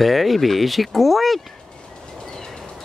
Baby, is it good?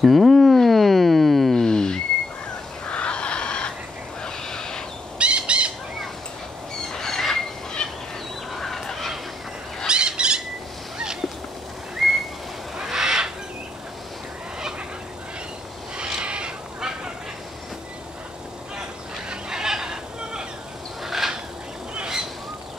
Mmm.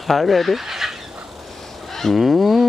Hi, baby. Mmm.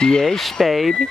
Yes, baby.